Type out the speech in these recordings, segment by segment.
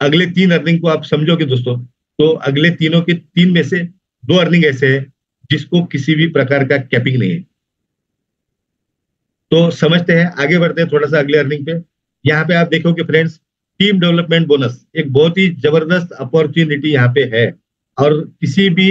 अगले तीन अर्निंग को आप समझोगे दोस्तों तो अगले तीनों के तीन में से दो अर्निंग ऐसे है जिसको किसी भी प्रकार का कैपिंग नहीं है। तो समझते हैं, आगे बढ़ते हैं थोड़ा सा अगले अर्निंग पे। यहाँ पे आप देखोगे फ्रेंड्स टीम डेवलपमेंट बोनस एक बहुत ही ज़बरदस्त अपॉर्चुनिटी यहाँ पे है। और किसी भी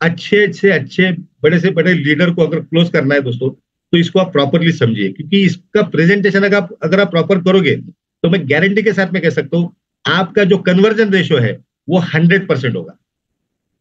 अच्छे से अच्छे, बड़े से बड़े लीडर को अगर क्लोज करना है दोस्तों तो इसको आप प्रॉपरली समझिए। क्योंकि इसका प्रेजेंटेशन अगर आप अगर आप प्रॉपर करोगे तो मैं गारंटी के साथ में कह सकता हूँ आपका जो कन्वर्जन रेशो है, वो हंड्रेड परसेंट होगा।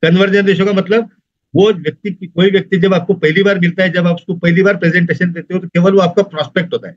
कन्वर्जन रेशो का मतलब वो व्यक्ति, कोई व्यक्ति जब आपको पहली बार मिलता है, जब आप उसको पहली बार प्रेजेंटेशन देते हो तो केवल वो आपका प्रोस्पेक्ट होता है।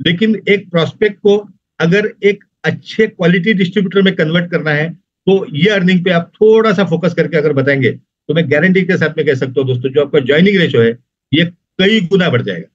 लेकिन एक प्रोस्पेक्ट को अगर एक अच्छे क्वालिटी डिस्ट्रीब्यूटर में कन्वर्ट करना है तो ये अर्निंग पे आप थोड़ा सा फोकस करके अगर बताएँगे तो मैं गारंटी के साथ में कह सकता हूँ दोस्तों, जो आपका ज्वाइनिंग रेशो है, ये कई गुना बढ़ जाएगा।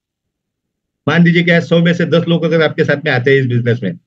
मान लीजिए क्या सौ में से दस लोग अगर आपके साथ में आते हैं इस बिज़नेस में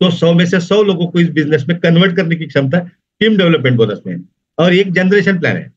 तो सौ में से सौ लोगों को इस बिज़नेस में कन्वर्ट करने की क्षमता टीम डेवलपमेंट बोनस में और एक जनरेशन प्लान है।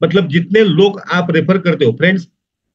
मतलब जितने लोग आप रेफर करते हो फ्रेंड्स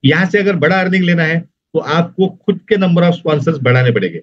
यहाँ से अगर बड़ा अर्निंग लेना है तो आपको खुद के नंबर ऑफ़ स्पॉन्सर्स बढ़ाने पड़ेंगे।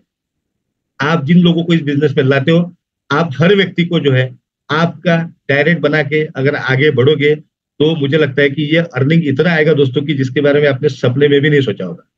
आप जिन लोगों को इस बिज़नेस में लाते हो, आप हर व्यक्ति को जो है, आपका डायरेक्ट बना के अगर आगे बढ़ोगे तो मुझे लगता है कि ये अर्निंग इतना आएगा दोस्तों की जिसके बारे में आपने सपने में भी नहीं सोचा होगा।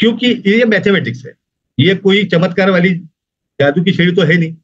क्योंकि ये मैथमेटिक्स है। ये कोई चमत्कार वाली जादू की छेड़ी तो है नहीं।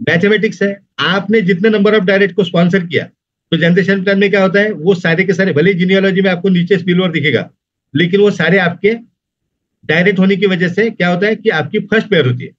मैथमेटिक्स है। आपने जितने नंबर ऑफ़ डायरेक्ट को स्पॉन्सर किया तो जनरेशन प्लान में क्या होता है? वो सारे के सारे, भले जीनियोलॉजी में आपको नीचे स्पिलवर दिखेगा, लेकिन वो सारे आपके डायरेक्ट होने की वजह से क्या होता है कि आपकी फ़र्स्ट पेयर होती है।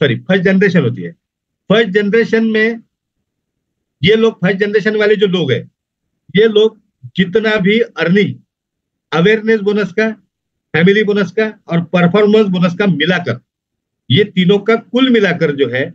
सॉरी फ़र्स्ट जनरेशन होती है। फ़र्स्ट जनरेशन में ये लोग फ़र्स्ट जनरेशन वाले जो लोग हैं, ये लोग जितना भी अर्निंग अवेयरनेस बोनस का फैमिली बोनस का और परफॉर्मेंस बोनस का मिलाकर ये तीनों का कुल मिलाकर जो है,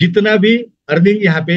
जितना भी अर्निंग यहाँ पे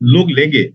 लोग लेंगे,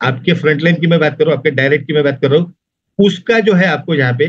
आपके फ्रंटलाइन की मैं बात करूँ आपके डायरेक्ट की मैं बात कर रहा हूँ, उसका जो है आपको यहाँ पे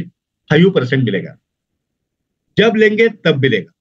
फाइव परसेंट मिलेगा। जब लेंगे तब मिलेगा।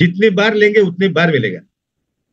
जितनी बार लेंगे उतनी बार मिलेगा।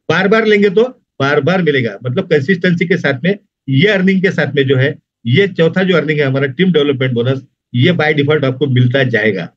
बार बार लेंगे तो बार बार मिलेगा। मतलब कंसिस्टेंसी के साथ में, ये अर्निंग के साथ में जो है, ये चौथा जो अर्निंग है हमारा टीम डेवलपमेंट बोनस ये बाय डिफ़ॉल्ट आपको मिलता जाएगा।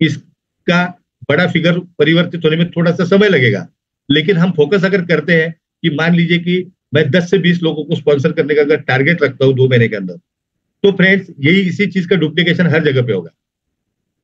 इसका बड़ा फिगर परिवर्तित होने में थोड़ा सा समय लगेगा। लेकिन हम फोकस अगर करते हैं कि मान लीजिए कि मैं 10 से 20 लोगों को स्पॉन्सर करने का अगर टारगेट रखता हूँ दो महीने के अंदर तो फ्रेंड्स यही इसी चीज़ का डुप्लीकेशन हर जगह पे होगा।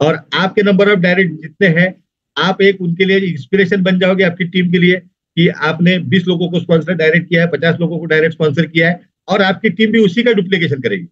और आपके नंबर ऑफ़ डायरेक्ट जितने हैं, आप एक उनके लिए इंस्पिरेशन बन जाओगे आपकी टीम के लिए कि आपने 20 लोगों को स्पॉन्सर डायरेक्ट किया है 50 लोगों को डायरेक्ट स्पॉन्सर किया है, और आपकी टीम भी उसी का डुप्लीकेशन करेगी।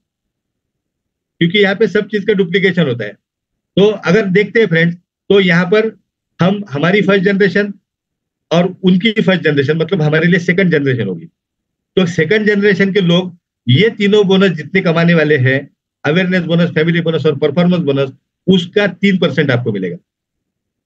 क्योंकि यहाँ पे सब चीज़ का डुप्लीकेशन होता है। तो अगर देखते हैं फ्रेंड्स तो यहाँ पर हम, हमारी फ़र्स्ट जनरेशन और उनकी फ़र्स्ट जनरेशन मतलब हमारे लिए सेकंड जनरेशन होगी। तो सेकंड जनरेशन के लोग, ये तीनों बोनस जितने कमाने वाले हैं अवेयरनेस बोनस फैमिली बोनस और परफॉर्मेंस बोनस उसका तीन परसेंट आपको मिलेगा।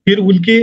फिर उनकी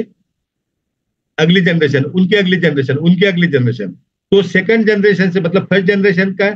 अगली जनरेशन उनकी अगली जनरेशन उनकी अगली जनरेशन तो सेकंड जनरेशन से मतलब फ़र्स्ट जनरेशन का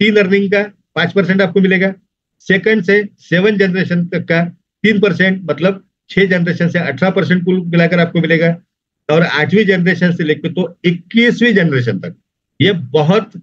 तीन अर्निंग का पाँच परसेंट आपको मिलेगा। सेकंड से सेवन जनरेशन तक का तीन परसेंट मतलब छह जनरेशन से अठारह परसेंट कुल मिलाकर आपको मिलेगा और आठवीं जनरेशन से लेकर तो इक्कीसवीं जनरेशन तक। ये बहुत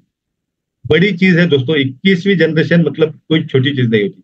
बड़ी चीज़ है दोस्तों, इक्कीसवीं जनरेशन मतलब कोई छोटी चीज़ नहीं होती।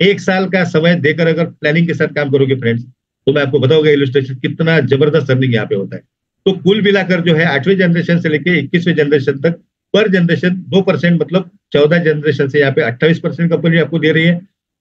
एक साल का समय देकर अगर प्लानिंग के साथ काम करोगे फ्रेंड्स तो मैं आपको बताऊँगा इलस्ट्रेशन कितना ज़बरदस्त अर्निंग यहाँ पे होता है। तो कुल मिलाकर जो है आठवीं जनरेशन से लेकर इक्कीसवीं जनरेशन तक पर जनरेशन दो परसेंट मतलब चौदह जनरेशन से यहाँ पे अट्ठाईस परसेंट कंपनी आपको दे रही है।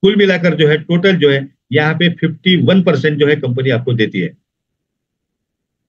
कुल मिलाकर जो है टोटल जो है यहाँ पे फिफ्टी वन परसेंट जो है कंपनी आपको देती है।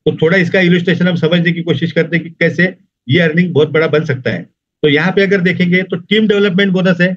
तो थोड़ा इसका इलिस्ट्रेशन हम समझने की कोशिश करते हैं कि कैसे ये अर्निंग बहुत बड़ा बन सकता है। तो यहाँ पे अगर देखेंगे तो टीम डेवलपमेंट बोनस है।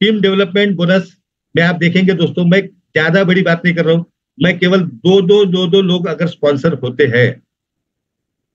टीम डेवलपमेंट बोनस में आप देखेंगे दोस्तों, मैं ज़्यादा बड़ी बात नहीं कर रहा हूँ। मैं केवल दो दो दो दो लोग अगर स्पॉन्सर होते हैं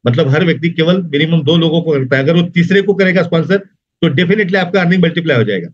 मतलब हर व्यक्ति केवल मिनिमम दो लोगों को करता है। अगर वो तीसरे को करेगा स्पॉन्सर तो डेफिनेटली आपका अर्निंग मल्टीप्लाई हो जाएगा।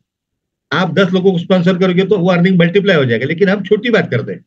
आप दस लोगों को स्पॉन्सर करोगे तो वो अर्निंग मल्टीप्लाई हो जाएगा। लेकिन हम छोटी बात करते हैं,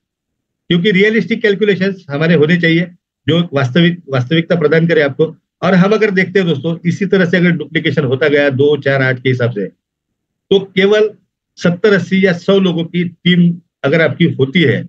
क्योंकि रियलिस्टिक कैलकुलेशन हमारे होने चाहिए, जो वास्तविक, वास्तविकता प्रदान करे आपको। और हम अगर देखते हैं दोस्तों, इसी तरह से अगर डुप्लीकेशन होता गया, दो, चार, आठ के हिसाब से तो केवल सत्तर, अस्सी या सौ लोगों की टीम अगर आपकी होती है,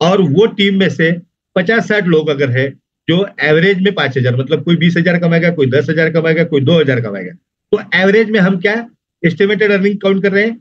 और वो टीम में से पचास, साठ लोग अगर है, जो एवरेज में पाँच हज़ार मतलब कोई बीस हज़ार कमाएगा, कोई दस हज़ार कमाएगा, कोई दो हज़ार कमाएगा तो एवरेज में हम क्या एस्टिमेटेड अर्निंग काउंट कर रहे हैं,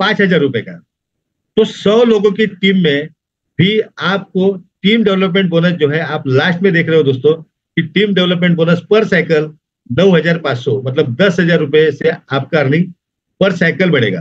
पाँच हज़ार रुपए का। तो सौ लोगों की टीम में भी आपको टीम डेवलपमेंट बोनस जो है, आप लास्ट में देख रहे हो दोस्तों, कि team development bonus per cycle नौ हज़ार पाँच सौ मतलब दस हज़ार रुपए से आपका अर्निंग पर साइकिल बढ़ेगा।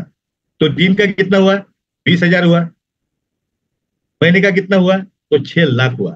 तो दिन का कितना हुआ? बीस हज़ार हुआ। महीने का कितना हुआ? तो छह लाख हुआ।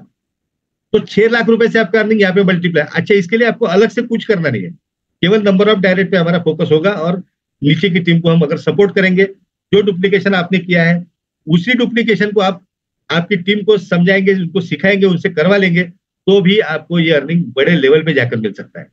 तो छह लाख रुपए से आपका अर्निंग यहाँ पे मल्टीप्लाई अच्छा इसके लिए आपको अलग से कुछ करना नहीं है। केवल नंबर ऑफ़ डायरेक्ट पे हमारा फोकस होगा और नीचे की टीम को हम अगर सपोर्ट करेंगे, जो डुप्लीकेशन आपने किया है, उसी डुप्लीकेशन को आप, आपकी टीम को समझाएँगे उनको सिखाएँगे, उनसे करवा लेंगे तो भी आपको ये अर्निंग बड़े लेवल पे जाकर मिल सकता है।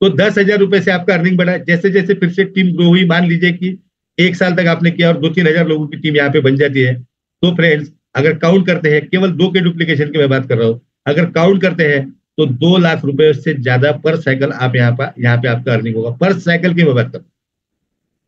तो दस हज़ार रुपए से आपका अर्निंग बढ़ा जैसे जैसे फिर से टीम ग्रो हुई, मान लीजिए कि एक साल तक आपने किया और दो तीन हज़ार लोगों की टीम यहाँ पे बन जाती है तो फ्रेंड्स अगर काउंट करते हैं, केवल दो के डुप्लीकेशन की मैं बात कर रहा हूँ, अगर काउंट करते हैं तो दो लाख रुपए से ज़्यादा पर साइकिल आप यहाँ पर यहाँ पे आपका अर्निंग होगा। पर साइकिल की मैं बात कर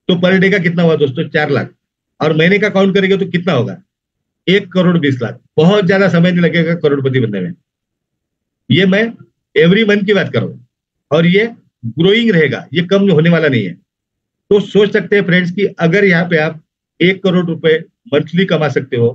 तो पर डे का कितना हुआ दोस्तों? चार लाख। और महीने का काउंट करेंगे तो कितना होगा? एक करोड़ बीस लाख। बहुत ज़्यादा समय नहीं लगेगा करोड़पति बनने में। ये मैं एवरी मंथ की बात कर रहा हूँ। और ये ग्रोइंग रहेगा। ये कम होने वाला नहीं है। तो सोच सकते हैं फ्रेंड्स कि अगर यहाँ पे आप एक करोड़ रुपए मंथली कमा सकते हो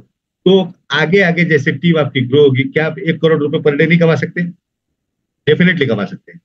तो आगे आगे जैसे टीम आपकी ग्रो होगी, क्या आप एक करोड़ रुपए पर डे नहीं कमा सकते? डेफिनेटली कमा सकते हैं।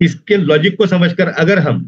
इसके लॉजिक को समझकर अगर हम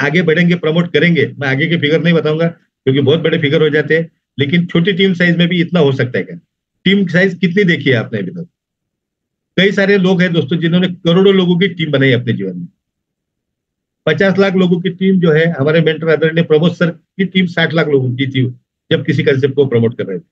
आगे बढ़ेंगे प्रमोट करेंगे, मैं आगे के फिगर नहीं बताऊँगा, क्योंकि बहुत बड़े फिगर हो जाते हैं, लेकिन छोटी टीम साइज़ में भी इतना हो सकता है क्या? टीम साइज़ कितनी देखी है आपने अभी तक? कई सारे लोग हैं दोस्तों, जिन्होंने करोड़ों लोगों की टीम बनाई अपने जीवन में। पचास लाख लोगों की टीम जो है, हमारे मेंटर आदरणीय प्रमोद सर की टीम साठ लाख लोगों की थी, जब किसी कंसेप्ट को प्रमोट कर रहे थे।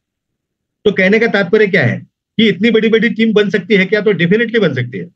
तो कहने का तात्पर्य क्या है? कि इतनी बड़ी बड़ी टीम बन सकती है क्या? तो डेफिनेटली बन सकती है।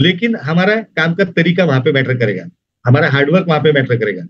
लेकिन हमारा काम का तरीका वहाँ पे मैटर करेगा। हमारा हार्डवर्क वहाँ पे मैटर करेगा।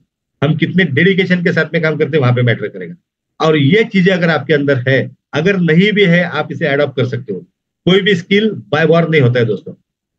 हम कितने डेडिकेशन के साथ में काम करते हैं, वहाँ पे मैटर करेगा। और ये चीज़ें अगर आपके अंदर है, अगर नहीं भी है, आप इसे एडॉप्ट कर सकते हो। कोई भी स्किल बाय वॉर नहीं होता है दोस्तों।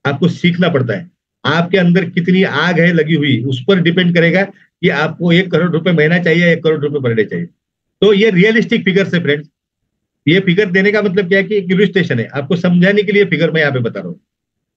आपको सीखना पड़ता है। आपके अंदर कितनी आग है लगी हुई, उस पर डिपेंड करेगा कि आपको एक करोड़ रुपए महीना चाहिए एक करोड़ रुपए पर डे चाहिए। तो ये रियलिस्टिक फिगर से फ्रेंड्स ये फिगर देने का मतलब क्या है कि एक है। आपको समझाने के लिए फिगर मैं यहाँ पे बता रहा हूँ।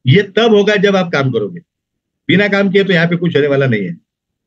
ये तब होगा जब आप काम करोगे। बिना काम किए तो यहाँ पे कुछ होने वाला नहीं है।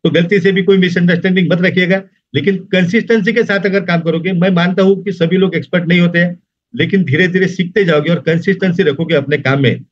तो गलती से भी कोई मिसअंडरस्टैंडिंग मत रखिएगा, लेकिन कंसिस्टेंसी के साथ अगर काम करोगे, मैं मानता हूँ कि सभी लोग एक्सपर्ट नहीं होते लेकिन धीरे धीरे सीखते जाओगे और कंसिस्टेंसी रखोगे अपने काम में।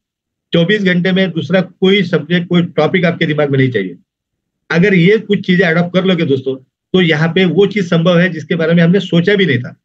24 घंटे में दूसरा कोई सब्जेक्ट कोई टॉपिक आपके दिमाग में नहीं चाहिए। अगर ये कुछ चीज़ें अडॉप्ट कर लोगे दोस्तों तो यहाँ पे वो चीज़ संभव है जिसके बारे में हमने सोचा भी नहीं था।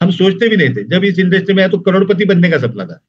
हम सोचते भी नहीं थे। जब इस इंडस्ट्री में आया तो करोड़पति बनने का सपना था।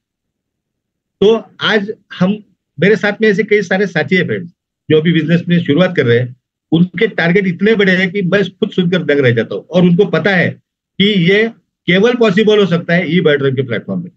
तो आज हम मेरे साथ में ऐसे कई सारे साथी है फ्रेंड्स जो अभी बिज़नेस में शुरुआत कर रहे हैं। उनके टारगेट इतने बड़े हैं कि मैं खुद सुनकर दंग रह जाता हूँ। और उनको पता है कि ये केवल पॉसिबल हो सकता है ई बैटरी के प्लेटफॉर्म में।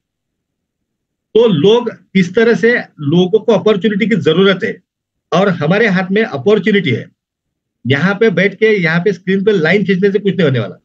तो लोग इस तरह से लोगों को अपॉर्चुनिटी की ज़रूरत है और हमारे हाथ में अपॉर्चुनिटी है। यहाँ पे बैठ के, यहाँ पे स्क्रीन पे लाइन खींचने से कुछ नहीं होने वाला।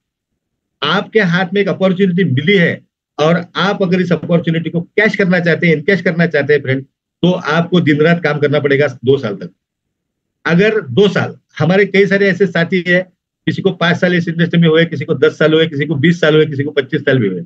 आपके हाथ में एक अपॉर्चुनिटी मिली है और आप अगर इस अपॉर्चुनिटी को कैश करना चाहते हैं इनकैश करना चाहते हैं फ्रेंड तो आपको दिन रात काम करना पड़ेगा दो साल तक। अगर दो साल, हमारे कई सारे ऐसे साथी है, किसी को पाँच साल इस इंडस्ट्री में हुए, किसी को दस साल हुए, किसी को बीस साल हुए, किसी को पच्चीस साल भी हुए।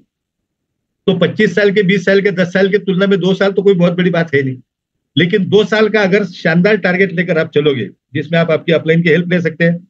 तो पच्चीस साल के, बीस साल के, दस साल के तुलना में दो साल तो कोई बहुत बड़ी बात है नहीं। लेकिन दो साल का अगर शानदार टारगेट लेकर आप चलोगे, जिसमें आप आपकी अपलाइन की हेल्प ले सकते हैं,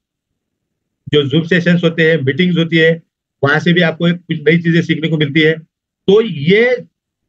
जो जूम सेशन होते हैं मीटिंग्स होती है, वहाँ से भी आपको कुछ नई चीज़ें सीखने को मिलती है। तो ये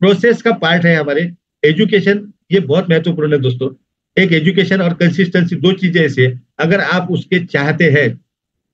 प्रोसेस का पार्ट है हमारे एजुकेशन ये बहुत महत्वपूर्ण है दोस्तों। एक एजुकेशन और कंसिस्टेंसी दो चीज़ें ऐसी अगर आप उसके चाहते हैं,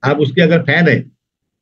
आप उसके अगर फ़ैन है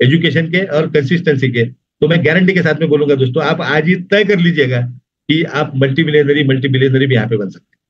एजुकेशन के और कंसिस्टेंसी के तो मैं गारंटी के साथ में बोलूँगा दोस्तों, आप आज ही तय कर लीजिएगा कि आप मल्टी मिलियनरी मल्टी मिलियनरी भी यहाँ पे बन सकते हैं।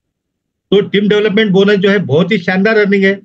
तो टीम डेवलपमेंट बोनस जो है बहुत ही शानदार अर्निंग है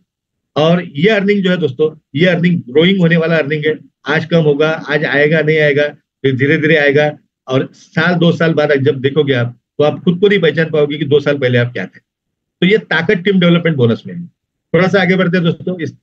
और ये अर्निंग जो है दोस्तों, ये अर्निंग ग्रोइंग होने वाला अर्निंग है। आज कम होगा, आज आएगा, नहीं आएगा, फिर धीरे धीरे आएगा और साल, दो साल बाद जब देखोगे आप तो आप खुद को नहीं पहचान पाओगे कि दो साल पहले आप क्या थे। तो ये ताकत टीम डेवलपमेंट बोनस में है। थोड़ा सा आगे बढ़ते हैं दोस्तों, इस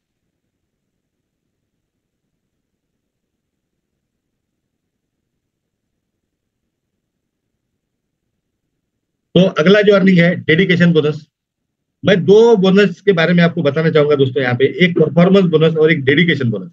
तो अगला जो अर्निंग है, डेडिकेशन बोनस। मैं दो बोनस के बारे में आपको बताना चाहूँगा दोस्तों यहाँ पे। एक परफॉर्मेंस बोनस और एक डेडिकेशन बोनस।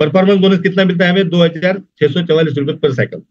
परफॉर्मेंस बोनस कितना मिलता है हमें? दो हज़ार छह सौ चौवालीस रुपए पर साइकिल।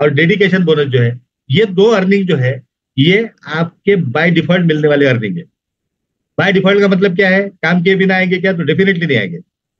और डेडिकेशन बोनस जो है ये दो अर्निंग जो है, ये आपके बाय डिफ़ॉल्ट मिलने वाले अर्निंग है। बाय डिफ़ॉल्ट का मतलब क्या है? काम के बिना आएँगे क्या? तो डेफिनेटली नहीं आएँगे।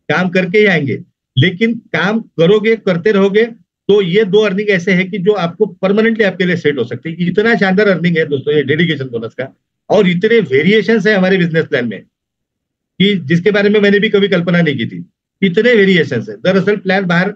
काम करके ही आएँगे। लेकिन काम करोगे, करते रहोगे तो ये दो अर्निंग ऐसे है कि जो आपको परमानेंटली आपके लिए सेट हो सकती है। इतना शानदार अर्निंग है दोस्तों, ये डेडिकेशन बोनस का। और इतने वेरिएशन है हमारे बिज़नेस प्लान में कि जिसके बारे में मैंने भी कभी कल्पना नहीं की थी। इतने वेरिएशन है। दरअसल प्लान बाहर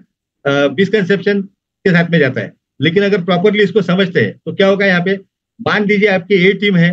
मिसकनसेप्शन के साथ में जाता है। लेकिन अगर प्रॉपरली इसको समझते हैं तो क्या होगा यहाँ पे? मान लीजिए आपकी ए टीम है।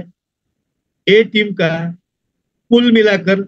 ए टीम का कुल मिलाकर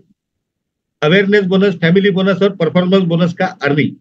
अवेयरनेस बोनस फैमिली बोनस और परफॉर्मेंस बोनस का अर्निंग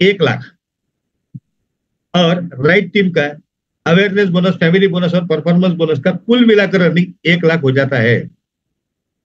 एक लाख। और राइट टीम का अवेयरनेस बोनस फैमिली बोनस और परफॉर्मेंस बोनस का कुल मिलाकर अर्निंग एक लाख हो जाता है।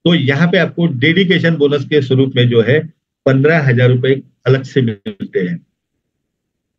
तो यहाँ पे आपको डेडिकेशन बोनस के स्वरूप में जो है, पंद्रह हज़ार रुपए अलग से मिलते हैं।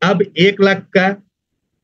अब एक लाख का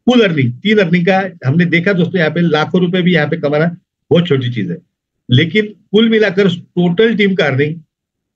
कुल अर्निंग तीन अर्निंग का हमने देखा दोस्तों, यहाँ पे लाखों रुपए भी यहाँ पे कमाना बहुत छोटी चीज़ है। लेकिन कुल मिलाकर टोटल टीम का अर्निंग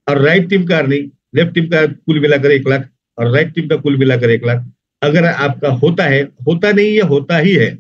और राइट टीम का अर्निंग लेफ़्ट टीम का कुल मिलाकर एक लाख और राइट टीम का कुल मिलाकर एक लाख, अगर आपका होता है, होता नहीं है, होता ही है,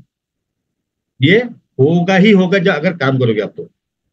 ये होगा ही होगा जब अगर काम करोगे आप तो।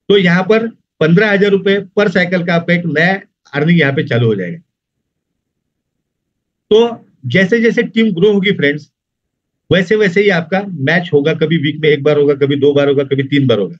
तो यहाँ पर पंद्रह हज़ार रुपए पर साइकिल का आपका एक नया अर्निंग यहाँ पे चालू हो जाएगा। तो जैसे जैसे टीम ग्रो होगी फ्रेंड्स वैसे वैसे ही आपका मैच होगा, कभी वीक में एक बार होगा, कभी दो बार होगा, कभी तीन बार होगा।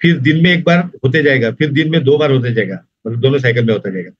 फिर दिन में एक बार होते जाएगा, फिर दिन में दो बार होते जाएगा मतलब दोनों साइकिल में होता जाएगा।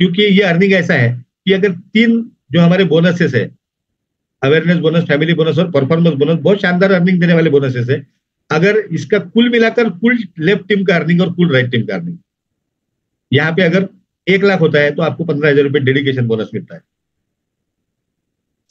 क्योंकि ये अर्निंग ऐसा है कि अगर तीन जो हमारे बोनसेस है अवेयरनेस बोनस फैमिली बोनस और परफॉर्मेंस बोनस बहुत शानदार अर्निंग देने वाले बोनसेस है, अगर इसका कुल मिलाकर कुल लेफ़्ट टीम का अर्निंग और कुल राइट टीम का अर्निंग यहाँ पे अगर एक लाख होता है तो आपको पंद्रह हज़ार रुपए डेडिकेशन बोनस मिलता है।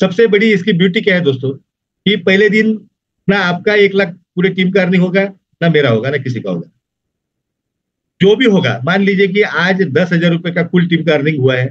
सबसे बड़ी इसकी ब्यूटी क्या है दोस्तों? कि पहले दिन ना आपका एक लाख पूरे टीम का अर्निंग होगा, ना मेरा होगा, ना किसी का होगा। जो भी होगा, मान लीजिए कि आज दस हज़ार रुपए का कुल टीम का अर्निंग हुआ है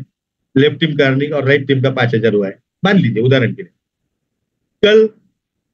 लेफ़्ट टीम का अर्निंग और राइट टीम का पाँच हज़ार हुआ है। मान लीजिए, उदाहरण के लिए। कल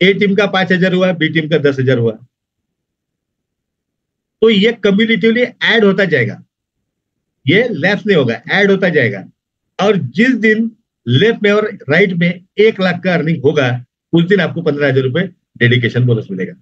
ए टीम का पाँच हज़ार हुआ बी टीम का दस हज़ार हुआ। तो ये कम्युनिटिवली ऐड होता जाएगा। ये लेफ़्ट नहीं होगा ऐड होता जाएगा। और जिस दिन लेफ़्ट में और राइट में एक लाख का अर्निंग होगा। उस दिन आपको पंद्रह हज़ार रुपए डेडिकेशन बोनस मिलेगा।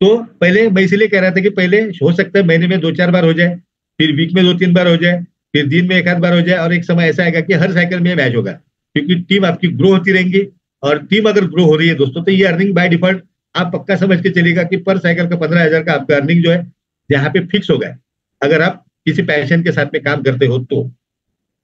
तो पहले मैं इसीलिए कह रहा था कि पहले हो सकता है महीने में दो चार बार हो जाए, फिर वीक में दो तीन बार हो जाए, फिर दिन में एक आध बार हो जाए और एक समय ऐसा आएगा कि हर साइकिल में मैच होगा। क्योंकि टीम आपकी ग्रो होती रहेंगी और टीम अगर ग्रो हो रही है दोस्तों तो ये अर्निंग बाय डिफ़ॉल्ट आप पक्का समझ के चलेगा कि पर साइकिल का पंद्रह हज़ार का आपका अर्निंग जो है, यहाँ पे फिक्स हो गया अगर आप किसी पैशन के साथ में काम करते हो तो।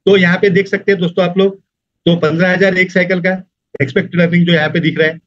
तो यहाँ पे देख सकते हैं दोस्तों आप लोग तो पंद्रह हज़ार एक साइकिल का एक्सपेक्टेड अर्निंग जो यहाँ पे दिख रहा है,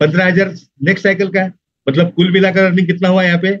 पंद्रह हज़ार नेक्स्ट साइकिल का मतलब कुल मिलाकर अर्निंग कितना हुआ यहाँ पे?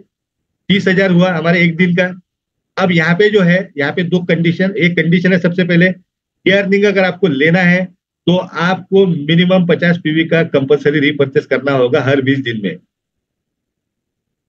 तीस हज़ार हुआ हमारे एक दिन का। अब यहाँ पे जो है, यहाँ पे दो कंडीशन एक कंडीशन है सबसे पहले, ये अर्निंग अगर आपको लेना है तो आपको मिनिमम पचास पीवी का कंपलसरी रिपर्चेस करना होगा हर बीस दिन में।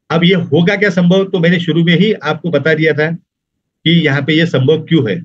अब ये होगा क्या संभव? तो मैंने शुरू में ही आपको बता दिया था कि यहाँ पे ये संभव क्यों है।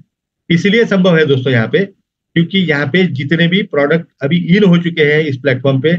इसलिए संभव है दोस्तों यहाँ पे, क्योंकि यहाँ पे जितने भी प्रोडक्ट अभी इन हो चुके हैं इस प्लेटफॉर्म पे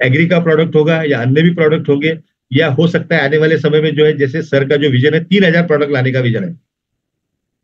एग्री का प्रोडक्ट होगा या अन्य भी प्रोडक्ट होंगे, या हो सकता है आने वाले समय में जो है, जैसे सर का जो विजन है, तीन हज़ार प्रोडक्ट लाने का विजन है।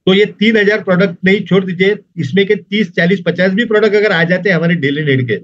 तो ये तीन हज़ार प्रोडक्ट नहीं छोड़ दीजिए, इसमें के तीस, चालीस, पचास भी प्रोडक्ट अगर आ जाते हैं हमारे डेली नीड के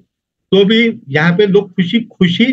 तो भी यहाँ पे लोग खुशी खुशी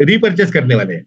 रिपर्चेस करने वाले हैं।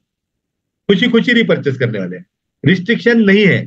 खुशी खुशी रिपर्चेस करने वाले हैं। रिस्ट्रिक्शन नहीं है।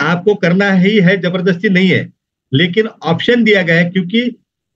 आपको करना ही है, ज़बरदस्ती नहीं है। लेकिन ऑप्शन दिया गया है, क्योंकि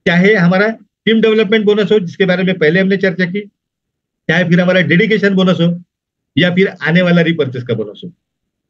चाहे हमारा टीम डेवलपमेंट बोनस हो, जिसके बारे में पहले हमने चर्चा की, चाहे फिर हमारा डेडिकेशन बोनस हो, या फिर आने वाला रिपर्चेस का बोनस हो।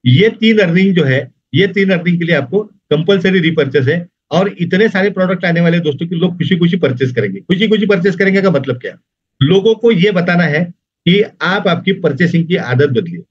ये तीन अर्निंग जो है, ये तीन अर्निंग के लिए आपको कंपलसरी रिपर्चेस है, और इतने सारे प्रोडक्ट आने वाले दोस्तों की लोग खुशी खुशी परचेस करेंगे। खुशी खुशी परचेस करेंगे का मतलब क्या? लोगों को ये बताना है कि आप आपकी परचेसिंग की आदत बदलिए।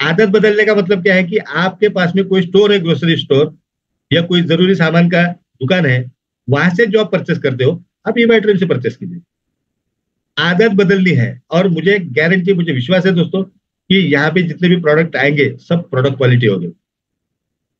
आदत बदलने का मतलब क्या है कि आपके पास में कोई स्टोर है ग्रोसरी स्टोर या कोई ज़रूरी सामान का दुकान है, वहाँ से जो आप परचेस करते हो, आप ई ट्रेन से परचेस कीजिए। आदत बदलनी है और मुझे गारंटी मुझे विश्वास है दोस्तों कि यहाँ पे जितने भी प्रोडक्ट आएँगे, सब प्रोडक्ट क्वालिटी होगी।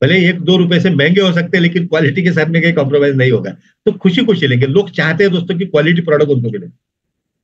भले एक दो रुपए से महँगे हो सकते हैं, लेकिन क्वालिटी के साथ में कहीं कॉम्प्रोमाइज नहीं होगा। तो खुशी खुशी लेंगे। लोग चाहते हैं दोस्तों की क्वालिटी प्रोडक्ट उनको मिले।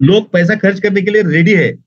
लोग पैसा खर्च करने के लिए रेडी है।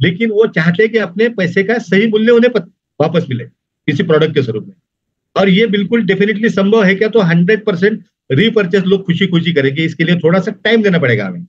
लेकिन वो चाहते हैं कि अपने पैसे का सही मूल्य उन्हें वापस मिले किसी प्रोडक्ट के स्वरूप में। और ये बिल्कुल डेफिनेटली संभव है क्या? तो हंड्रेड परसेंट रिपर्चेस लोग खुशी खुशी करेंगे। इसके लिए थोड़ा सा टाइम देना पड़ेगा हमें।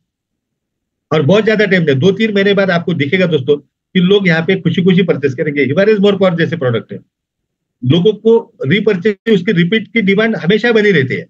और बहुत ज़्यादा टाइम दे दो तीन महीने बाद आपको दिखेगा दोस्तों कि लोग यहाँ पे खुशी खुशी परचेस करेंगे इज़ मोर पावर जैसे प्रोडक्ट है। लोगों को रिपर्चेज उसकी रिपीट की डिमांड हमेशा बनी रहती है।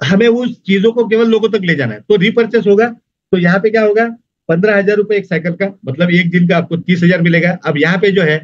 हमें उस चीज़ों को केवल लोगों तक ले जाना है। तो रिपर्चेस होगा तो यहाँ पे क्या होगा? पंद्रह हज़ार रुपए एक साइकिल का मतलब एक दिन का आपको तीस हज़ार मिलेगा। अब यहाँ पे जो है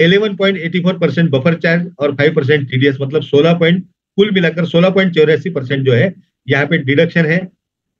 11.84 परसेंट बफर चार्ज और फाइव परसेंट टीडीएस मतलब 16 पॉइंट कुल मिलाकर सोलह पॉइंट चौरासी परसेंट जो है, यहाँ पे डिडक्शन है।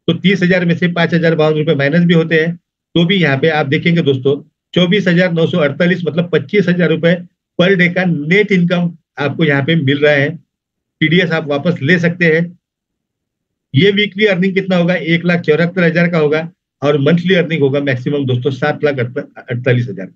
तो तीस हज़ार में से पाँच हज़ार बावन रुपए माइनस भी होते हैं। तो भी यहाँ पे आप देखेंगे दोस्तों, चौबीस हज़ार नौ सौ अड़तालीस मतलब पच्चीस हज़ार रुपए पर डे का नेट इनकम आपको यहाँ पे मिल रहा है। टीडीएस आप वापस ले सकते हैं। ये वीकली अर्निंग कितना होगा? एक लाख चौहत्तर हज़ार का होगा। और मंथली अर्निंग होगा मैक्सिमम दोस्तों सात लाख अड़तालीस हज़ार।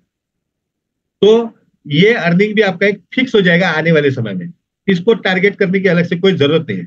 तो ये अर्निंग भी आपका एक फिक्स हो जाएगा आने वाले समय में। इसको टारगेट करने की अलग से कोई ज़रूरत नहीं है।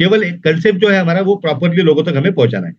केवल एक कंसेप्ट जो है हमारा वो प्रॉपरली लोगों तक हमें पहुंचाना है।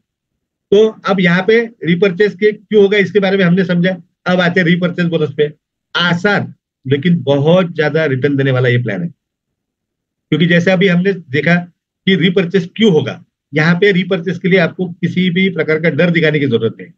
तो अब यहाँ पे रिपर्चेस के क्यों होगा इसके बारे में हमने समझा। अब आते हैं रिपर्चेस बोनस पे। आसान, लेकिन बहुत ज़्यादा रिटर्न देने वाला ये प्लान है। क्योंकि जैसे अभी हमने देखा कि रिपर्चेस क्यों होगा? यहाँ पे रिपर्चेस के लिए आपको किसी भी प्रकार का डर दिखाने की ज़रूरत नहीं।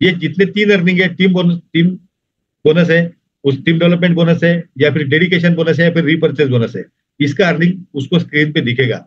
ये जितने तीन अर्निंग है टीम बोनस टीम बोनस है, उस टीम डेवलपमेंट बोनस है, या फिर डेडिकेशन बोनस है, या फिर रिपर्चेस बोनस है। इसका अर्निंग उसको स्क्रीन पे दिखेगा।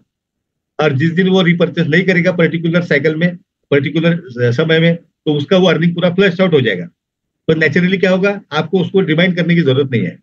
और जिस दिन वो रिपर्चेस नहीं करेगा पर्टिकुलर साइकिल में पर्टिकुलर समय में तो उसका वो अर्निंग पूरा फ्लश आउट हो जाएगा। तो नेचुरली क्या होगा, आपको उसको रिमाइंड करने की ज़रूरत नहीं है।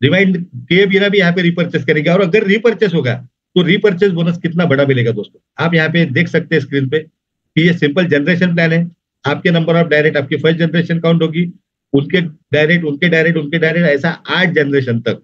रिमाइंड के बिना भी यहाँ पे रिपर्चेस करेगा। और अगर रिपर्चेस होगा तो रिपर्चेस बोनस कितना बड़ा मिलेगा दोस्तों? आप यहाँ पे देख सकते हैं स्क्रीन पे कि ये सिंपल जनरेशन प्लान है। आपके नंबर ऑफ़ डायरेक्ट आपकी फ़र्स्ट जनरेशन काउंट होगी। उनके डायरेक्ट उनके डायरेक्ट उनके डायरेक्ट ऐसा आठ जनरेशन तक।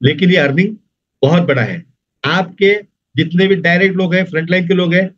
लेकिन ये अर्निंग बहुत बड़ा है। आपके जितने भी डायरेक्ट लोग हैं फ्रंटलाइन के लोग हैं,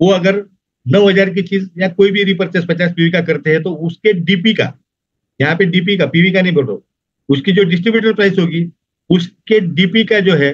वो अगर नौ हज़ार की चीज़ या कोई भी रिपर्चेस पचास पीवी का करते हैं तो उसके डीपी का, यहाँ पे डीपी का, पीवी का नहीं बोलो उसकी जो डिस्ट्रीब्यूटर प्राइस होगी, उसके डीपी का जो है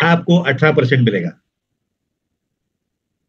आपको अठारह परसेंट मिलेगा।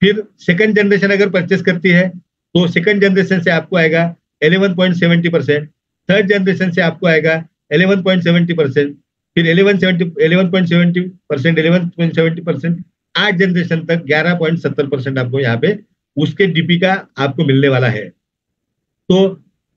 फिर सेकंड जनरेशन अगर परचेस करती है तो सेकंड जनरेशन से आपको आएगा 11.70 परसेंट थर्ड जनरेशन से आपको आएगा 11.70 परसेंट फिर 1170 11.70 परसेंट 11.70 परसेंट आठ जनरेशन तक 11.70 परसेंट आपको यहाँ पे उसके डीपी का आपको मिलने वाला है। तो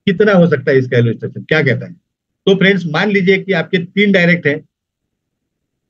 कितना हो सकता है इसका इलस्ट्रेशन क्या कहता है? तो फ्रेंड्स मान लीजिए कि आपके तीन डायरेक्ट है।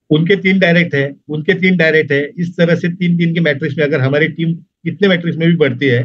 उनके तीन डायरेक्ट है, उनके तीन डायरेक्ट है। इस तरह से तीन तीन के मैट्रिक्स में अगर हमारी टीम इतने मैट्रिक्स में भी बढ़ती है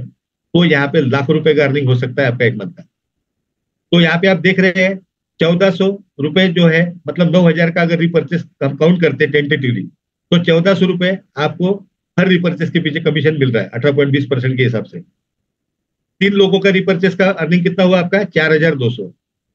तो यहाँ पे लाख रुपए का अर्निंग हो सकता है आपका एक मंथ का। तो यहाँ पे आप देख रहे हैं, चौदह सौ रुपए जो है मतलब नौ हज़ार का अगर रिपर्चेस काउंट करते हैं टेंटेटिवली तो चौदह सौ रुपए आपको हर रिपर्चेस के पीछे कमीशन मिल रहा है, अठारह पॉइंट बीस परसेंट के हिसाब से। तीन लोगों का रिपर्चेस का अर्निंग कितना हुआ आपका? चार हज़ार दो सौ।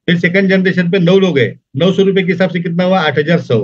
फिर सेकंड जनरेशन पे नौ लोग है, नौ सौ रुपए के हिसाब से कितना हुआ? आठ हज़ार सौ।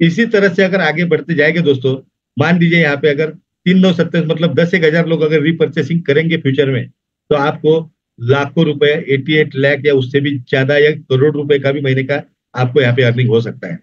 इसी तरह से अगर आगे बढ़ते जाएँगे दोस्तों, मान लीजिए यहाँ पे अगर तीन नौ सत्तर मतलब दस एक हज़ार लोग अगर रिपर्चेसिंग करेंगे फ्यूचर में तो आपको लाखों रुपए एटी लाख या उससे भी ज़्यादा या करोड़ रुपए का भी महीने का आपको यहाँ पे अर्निंग हो सकता है।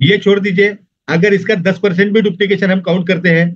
ये छोड़ दीजिए, अगर इसका दस परसेंट भी डुप्लीकेशन हम काउंट करते हैं,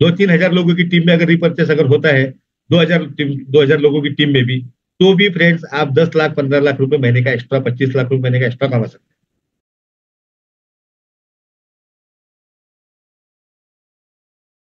दो तीन हज़ार लोगों की टीम में अगर रिपर्चेस अगर होता है, दो हज़ार दो हज़ार लोगों की टीम में भी तो भी फ्रेंड्स आप दस लाख, पंद्रह लाख रुपए महीने का एक्स्ट्रा पच्चीस लाख रुपए महीने का एक्स्ट्रा कमा सकते हैं।